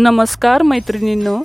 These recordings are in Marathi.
नमस्कार मैत्रिणींनो.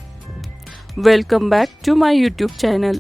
Welcome back to my YouTube channel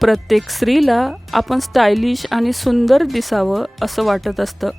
प्रत्येक स्त्रीला आपण स्टायलिश आणि सुंदर दिसावं असं वाटत असतं.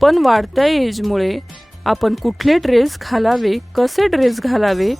पण वाढत्या एजमुळे आपण कुठले ड्रेस घालावे कसे ड्रेस घालावे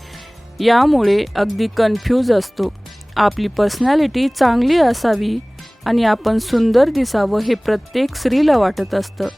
यामुळे अगदी कन्फ्यूज असतो. आपली पर्सनॅलिटी चांगली असावी आणि आपण सुंदर दिसावं हे प्रत्येक स्त्रीला वाटत असतं.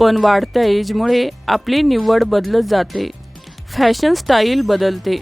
पण वाढत्या एजमुळे आपली निवड बदलत जाते. फॅशन स्टाईल बदलते.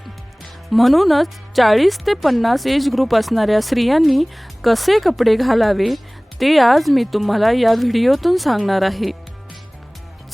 म्हणूनच चाळीस ते पन्नास एज ग्रुप असणाऱ्या स्त्रियांनी कसे कपडे घालावे ते आज मी तुम्हाला या व्हिडिओतून सांगणार आहे.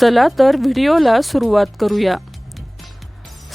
चला तर व्हिडिओला सुरुवात करूया.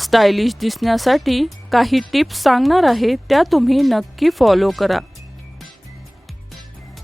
स्टायलिश दिसण्यासाठी काही टिप्स सांगणार आहे त्या तुम्ही नक्की फॉलो करा.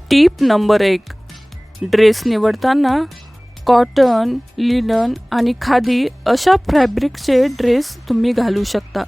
टीप नंबर एक. ड्रेस निवडताना कॉटन लिनन आणि खादी अशा फॅब्रिकचे ड्रेस तुम्ही घालू शकता.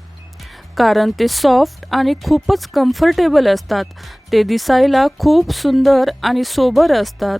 कारण ते सॉफ्ट आणि खूपच कम्फर्टेबल असतात. ते दिसायला खूप सुंदर आणि सोबर असतात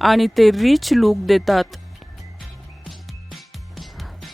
आणि ते रिच लुक देतात.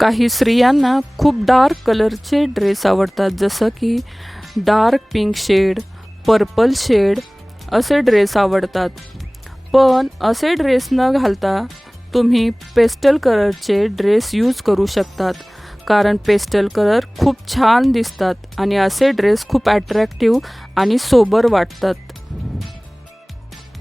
काही स्त्रियांना खूप डार्क कलरचे ड्रेस आवडतात. जसं की dark pink shade purple shade असे ड्रेस आवडतात. पण असे ड्रेस न घालता तुम्ही पेस्टल कलरचे ड्रेस यूज करू शकतात कारण पेस्टल कलर खूप छान दिसतात आणि असे ड्रेस खूप ॲट्रॅक्टिव्ह आणि सोबर वाटतात.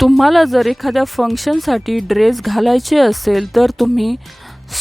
तुम्हाला जर एखाद्या फंक्शनसाठी ड्रेस घालायचे असेल तर तुम्ही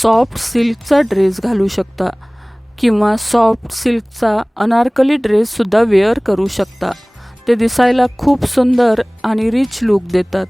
सॉफ्ट सिल्कचा ड्रेस घालू शकता किंवा सॉफ्ट सिल्कचा अनारकली ड्रेससुद्धा वेअर करू शकता. ते दिसायला खूप सुंदर आणि रिच लुक देतात.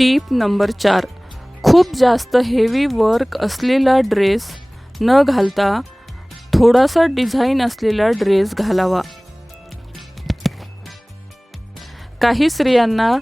टीप नंबर चार. खूप जास्त हेवी वर्क असलेला ड्रेस न घालता थोडासा डिझाईन असलेला ड्रेस घालावा. काही स्त्रियांना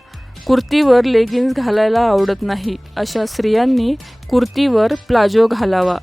कुर्तीवर लेगिन्स घालायला आवडत नाही. अशा स्त्रियांनी कुर्तीवर प्लाझो घालावा.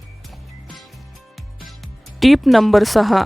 टीप नंबर सहा.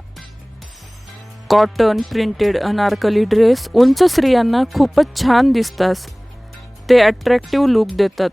कॉटन प्रिंटेड अनारकली ड्रेस उंच स्त्रियांना खूपच छान दिसतात. ते अट्रॅक्टिव्ह लुक देतात.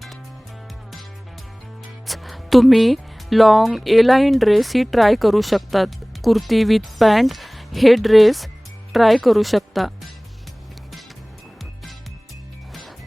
तुम्ही लॉंग एलाईन ड्रेस ही ट्राय करू शकतात. कुर्ती विथ पॅन्ट हे ड्रेस ट्राय करू शकता.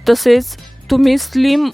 तसेच तुम्ही स्लिम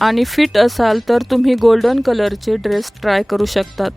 आणि फिट असाल तर तुम्ही गोल्डन कलरचे ड्रेस ट्राय करू शकतात.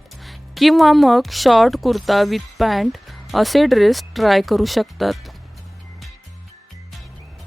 किंवा मग शॉर्ट कुर्ता विथ पॅन्ट असे ड्रेस ट्राय करू शकतात.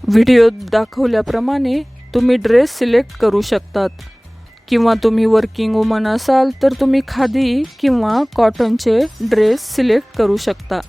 व्हिडिओत दाखवल्याप्रमाणे तुम्ही ड्रेस सिलेक्ट करू शकतात. किंवा तुम्ही वर्किंग वुमन असाल तर तुम्ही खादी किंवा कॉटनचे ड्रेस सिलेक्ट करू शकता.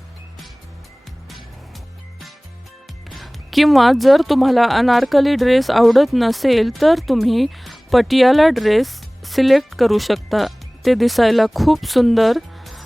किंवा जर तुम्हाला अनारकली ड्रेस आवडत नसेल तर तुम्ही पटियाला ड्रेस सिलेक्ट करू शकता. ते दिसायला खूप सुंदर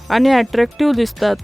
आणि ॲट्रॅक्टिव्ह दिसतात.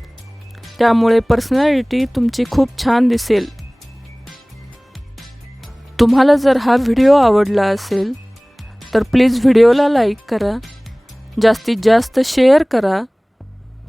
त्यामुळे पर्सनॅलिटी तुमची खूप छान दिसेल. तुम्हाला जर हा व्हिडिओ आवडला असेल तर प्लीज व्हिडिओला लाईक करा जास्तीत जास्त शेअर करा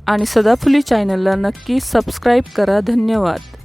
आणि सदाफुली चॅनलला नक्की सबस्क्राईब करा. धन्यवाद.